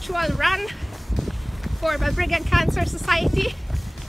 Virtual run for the Balbriggan Cancer Society.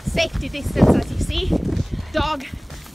Safety distance as you see. Dog,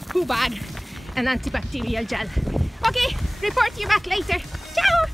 poo bag and antibacterial gel. Okay, report you back later. Ciao!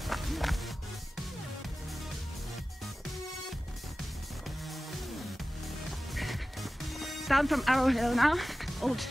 Down from Arrow Hill now, old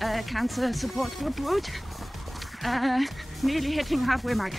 uh, cancer support group route. Uh, nearly hitting halfway mark.